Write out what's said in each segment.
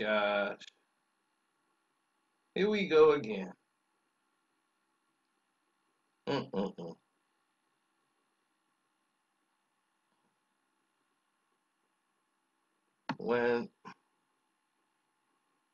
gosh. Here we go again. Mm-mm-mm. When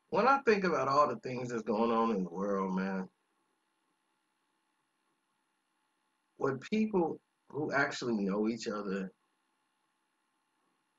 when I think about all the things that's going on in the world, man, when people who actually know each other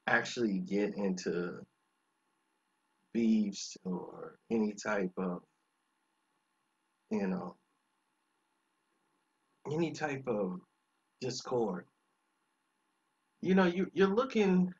actually get into beefs or any type of, you know, any type of discord, you know, you, you're looking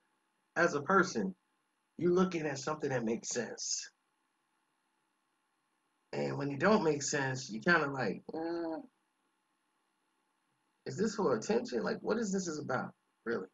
as a person, you're looking at something that makes sense. And when you don't make sense, you kind of like, eh, is this for attention? Like, what is this is about, really?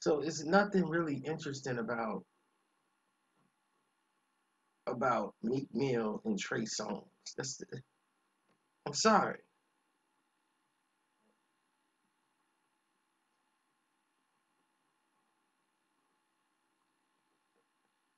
So it's nothing really interesting about about Meek Mill and Trey Songz. That's the, I'm sorry.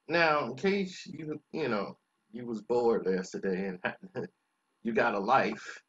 Now, in case you you know you was bored yesterday and you got a life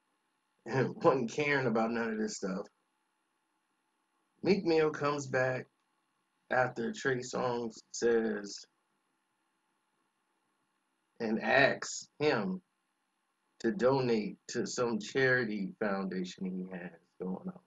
and wasn't caring about none of this stuff, Meek Mill comes back after Trey Songz says and asks him to donate to some charity foundation he has going on.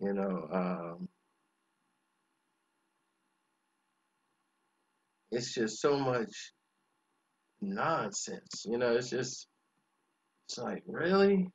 You know, um, it's just so much nonsense. You know, it's just, it's like, really?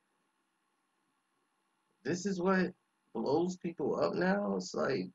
This is what blows people up now? It's like,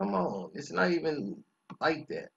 come on. It's not even like that.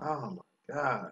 Oh my God.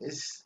It's,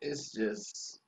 it's just,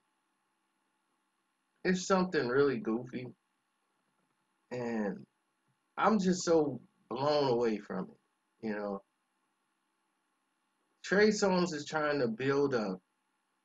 it's something really goofy. And I'm just so blown away from it. You know, Trey Songz is trying to build up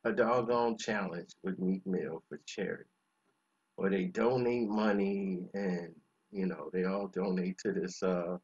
a doggone challenge with Meek Mill for charity, where they donate money and you know they all donate to this uh,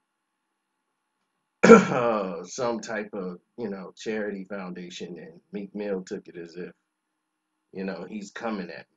some type of you know charity foundation, and Meek Mill took it as if you know he's coming at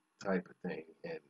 me type of thing, and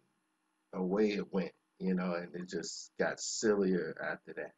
away it went, you know, and it just got sillier after that.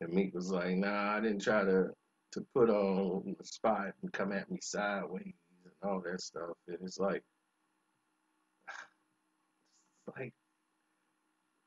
And Meek was like, "Nah, I didn't try to to put on the spot and come at me sideways and all that stuff." And it's like, like,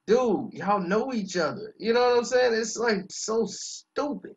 dude, y'all know each other. You know what I'm saying? It's like so stupid.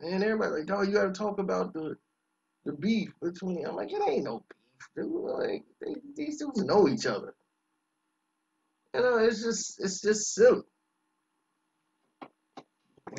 And everybody like, "Oh, you got to talk about the the beef between." I'm like, it ain't no beef, dude. Like they, these dudes know each other. You know, it's just it's just silly.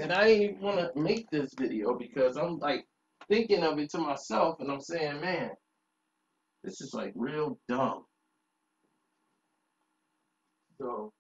And I ain't want to make this video because I'm like thinking of it to myself and I'm saying, man, this is like real dumb. So,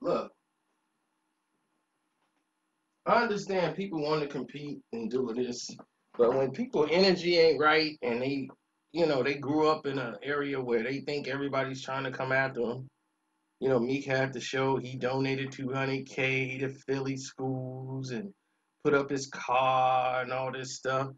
look, I understand people want to compete and do this, but when people energy ain't right and they, you know, they grew up in an area where they think everybody's trying to come after them. You know, Meek had to show he donated 200k to Philly schools and put up his car and all this stuff.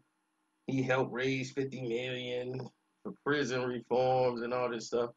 He helped raise 50 million for prison reforms and all this stuff.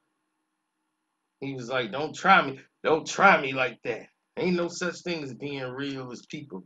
He was like, "Don't try me, don't try me like that. Ain't no such thing as being real as people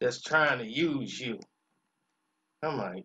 that's trying to use you." I'm like,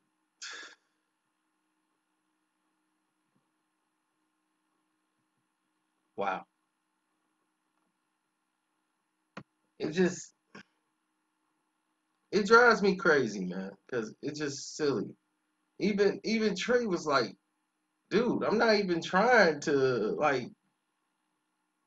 wow. It just it drives me crazy, man, because it's just silly. Even even Trey was like, dude, I'm not even trying to like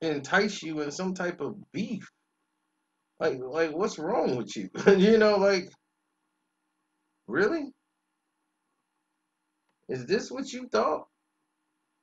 entice you in some type of beef. Like like what's wrong with you? you know, like really? Is this what you thought?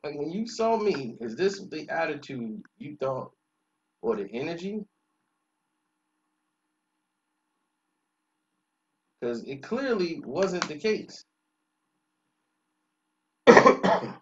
Like when you saw me, is this the attitude you thought or the energy? Because it clearly wasn't the case. I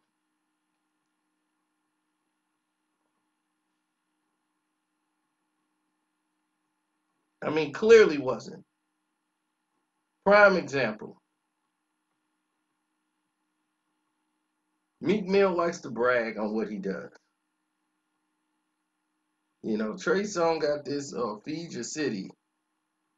mean, clearly wasn't. Prime example. Meek Mill likes to brag on what he does. You know, Trey Song got this uh, Feed Your City.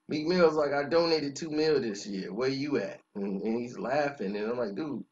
Meek Mill's like, I donated two mil this year. Where you at? And, and he's laughing, and I'm like, dude,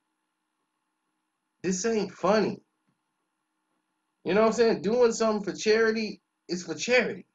this ain't funny. You know what I'm saying? Doing something for charity is for charity.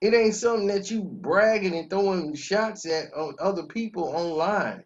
It ain't something that you bragging and throwing shots at on other people online.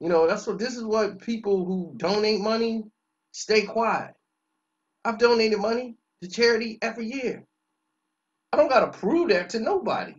You know, that's what this is what people who donate money stay quiet. I've donated money to charity every year. I don't gotta prove that to nobody.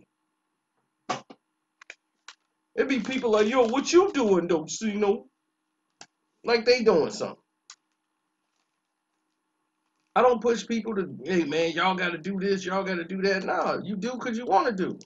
It'd be people like, yo, what you doing though? So, you know, like they doing something. I don't push people to, hey man, y'all gotta do this, y'all gotta do that. Nah, you do because you want to do.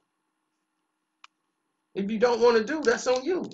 If you don't want to do, that's on you.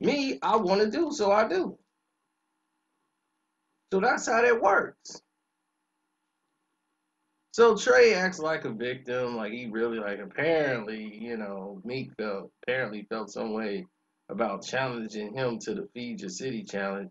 Me, I want to do, so I do. So that's how that works. So Trey acts like a victim, like he really like apparently, you know, Meek felt apparently felt some way about challenging him to the Feed Your City challenge.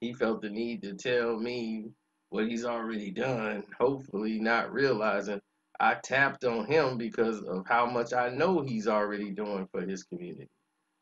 He felt the need to tell me what he's already done, hopefully not realizing I tapped on him because of how much I know he's already doing for his community.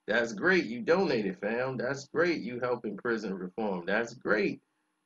That's great. You donated, fam. That's great. You helping prison reform. That's great.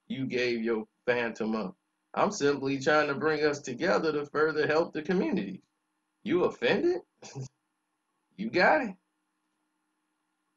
You gave your phantom up. I'm simply trying to bring us together to further help the community. You offended? you got it.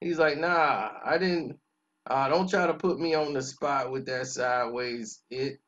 He's like, nah, I didn't. Uh, don't try to put me on the spot with that sideways. It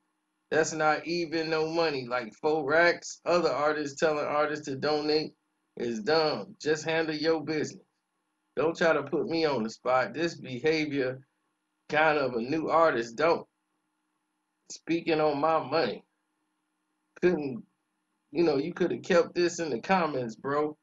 that's not even no money. Like four racks, other artists telling artists to donate is dumb. Just handle your business. Don't try to put me on the spot. This behavior kind of a new artist don't. Speaking on my money. Couldn't you know, you could have kept this in the comments, bro.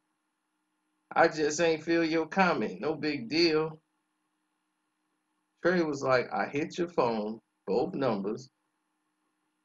I just ain't feel your comment. No big deal. Trey was like, I hit your phone, both numbers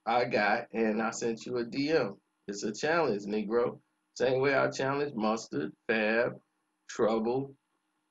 I got, and I sent you a DM. It's a challenge, Negro. Same way I challenged Mustard, Fab, Trouble,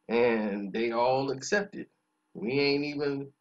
and they all accepted. We ain't even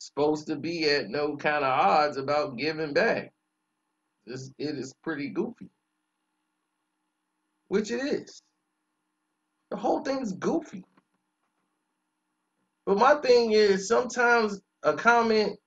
supposed to be at no kind of odds about giving back. This, it is pretty goofy. Which it is. The whole thing's goofy. But my thing is sometimes a comment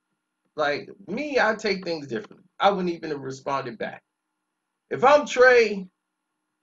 like me, I take things differently. I wouldn't even have responded back. If I'm Trey,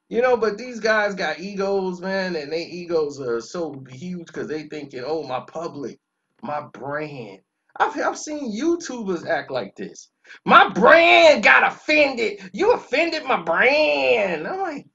you know, but these guys got egos, man, and their egos are so huge because they thinking, oh, my public, my brand. I've, I've seen YouTubers act like this. My brand got offended. You offended my brand. I'm like,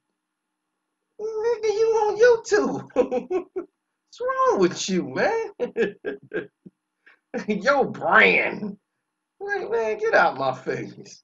nigga, you on YouTube. What's wrong with you, man? Your brand. Like, man, get out my face.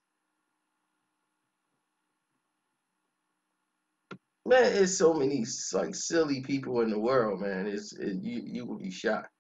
Man, it's so many like silly people in the world, man. It's it, you you will be shocked.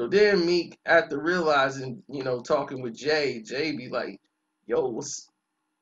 So then Meek, after realizing, you know, talking with Jay, Jay be like, "Yo, what's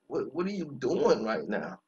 what what are you doing right now?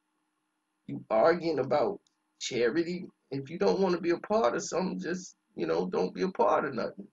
You arguing about charity? If you don't want to be a part of something, just you know, don't be a part of nothing.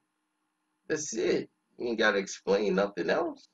That's it. You ain't gotta explain nothing else.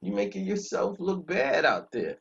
You making yourself look bad out there.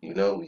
You know,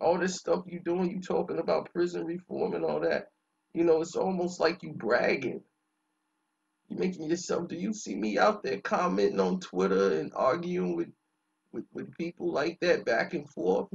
all this stuff you doing, you talking about prison reform and all that. You know, it's almost like you bragging. You making yourself. Do you see me out there commenting on Twitter and arguing with with, with people like that back and forth?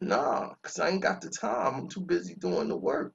Nah, cause I ain't got the time. I'm too busy doing the work.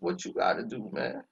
What you gotta do, man?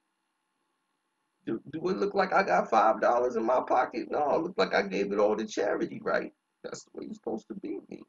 Do, do it look like I got five dollars in my pocket? No, it look like I gave it all to charity, right? That's the way you're supposed to be me.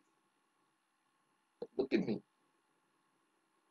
Look at me.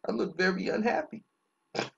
I look very unhappy.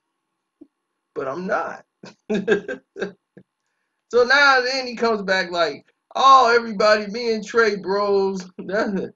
But I'm not. So now then he comes back like, Oh, everybody, me and Trey bros. That,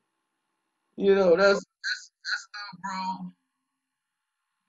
you know, that's that's that's little bro.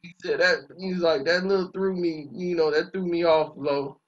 He said that he's like that little threw me, you know, that threw me off low.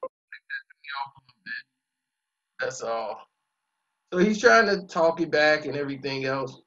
That's all. So he's trying to talk it back and everything else.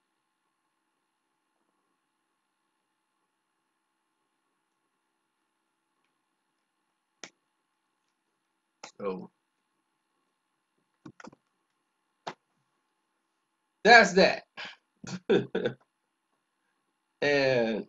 So that's that. and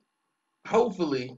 hopefully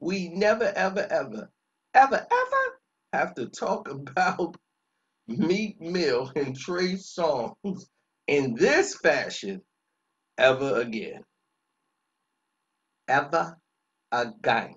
we never ever ever ever ever have to talk about Meek Mill and Trey Songz in this fashion ever again. Ever again.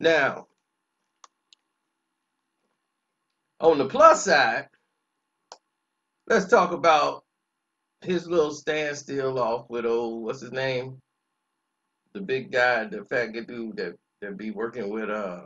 Now, on the plus side, let's talk about his little standstill off with old what's his name? The big guy, the fat dude that that be working with uh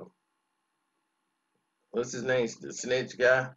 what's his name? The snitch guy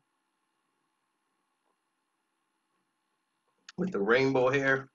with the rainbow hair.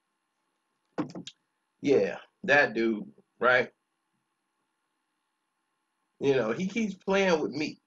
Yeah, that dude, right? You know, he keeps playing with me.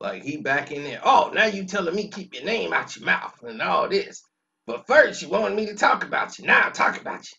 Like he back in there. Oh, now you telling me keep your name out your mouth and all this. But first you wanted me to talk about you. Now I'm talking about you.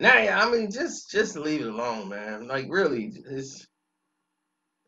Now yeah, I mean just just leave it alone, man. Like really, it's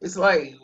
it's like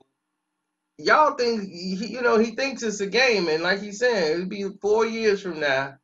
y'all think you know he thinks it's a game, and like he's saying, it'll be four years from now.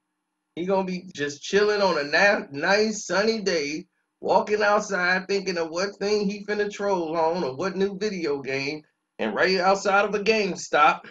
He gonna be just chilling on a na- nice sunny day, walking outside, thinking of what thing he finna troll on or what new video game, and right outside of a GameStop,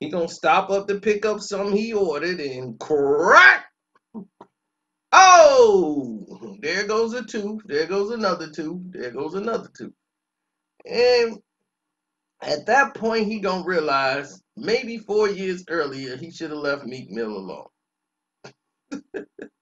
he gonna stop up to pick up something he ordered and crack. Oh, there goes a tooth. There goes another tooth. There goes another tooth. And at that point, he gonna realize maybe four years earlier he should have left Meek Mill alone.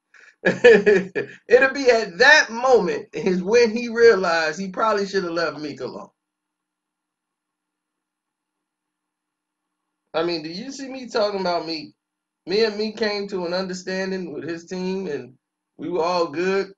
It'll be at that moment is when he realized he probably should have left Meek alone. I mean, do you see me talking about Meek? Me and me came to an understanding with his team, and we were all good.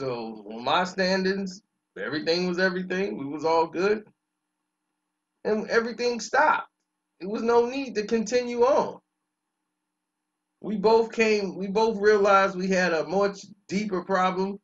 So my standings, everything was everything. We was all good, and everything stopped. There was no need to continue on. We both came. We both realized we had a much deeper problem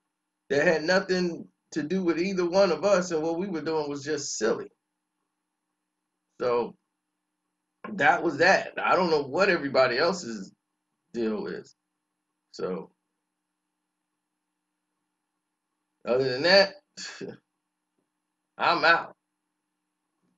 that had nothing to do with either one of us, and what we were doing was just silly. So that was that. I don't know what everybody else's deal is. So other than that, I'm out.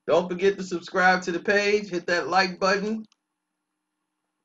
Don't forget to subscribe to the page, hit that like button,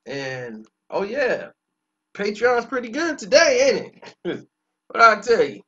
and oh yeah, Patreon's pretty good today, ain't it? what I tell you.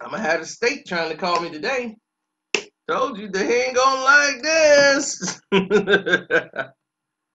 I'm gonna have the state trying to call me today. Told you they ain't gonna like this.